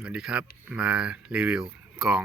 สวัสดีครับมารีวิวกอง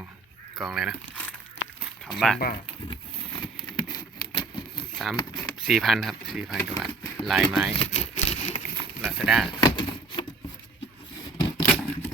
กองอะไรนะทำบ้านบ้าสามสี่พันครับสี่พันกว่าบาทลายไม้ลาซาด้า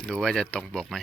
ดูว่าจะตรงปกไหม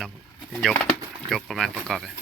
ลองยกยกประมาณประกอบเลย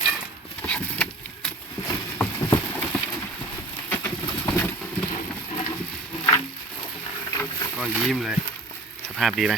ก็ยิ้มเลย สภาพดีไหม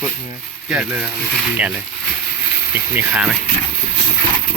ฝึกเลยแกะเลยนะมันจะดีแกะเลยมีมีขาไหม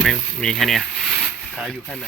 ไม่มีแค่เนี้ยขาอยู่ข้างใน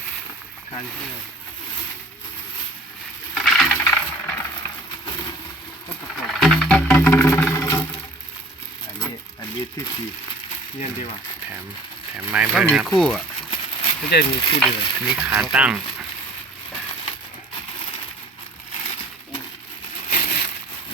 ขาอยู่ข้างในก็ประกอบอันนี้อันนี้ที่สี่นี่อันเดียวอะแถมแถมไม้ต้ด้อวงยมีนะครับคู่อะไม่ใช่มีคู่เดียวอันนี้ขาตั้ง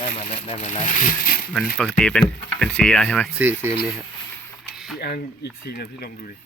ได้มาแล้วได้มาแล้วมันปกติเป็นเป็นสีแล้วใช่ไหมสี่สี่นี้ครับอีกอันอีกสีเนี่ยพี่ลองดูดิ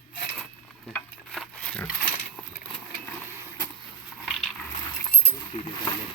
สี่เดียวกันเลย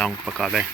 ลองประกอบเลย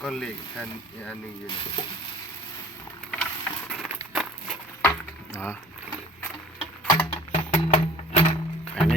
ก็เหล็กอันอีกอันหนึ่งอยู่นะ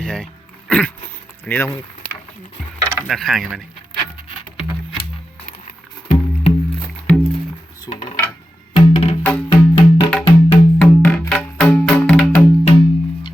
ไม่ใช่ อันนี้ต้องด้านข้างใช่ไหมนี่สูงก็ไป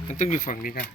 มันต้องอยู่ฝั่งนี้กัน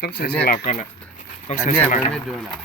ต้องใส่สลับกันอะ ต้องอันใส่เนี้สยลัมับนกัไม่นโดนอะ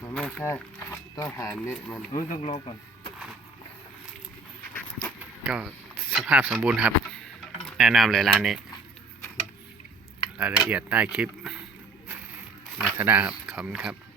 มันไม่ใช่ ต้องหานี่มันเฮ้ยต้องรอก่อน ก็สภาพสมบูรณ์ครับ แนะนำเลยร้านนี้ รายละเอียดใต้คลิปมาซาด้าครับ ขอบคุณครับ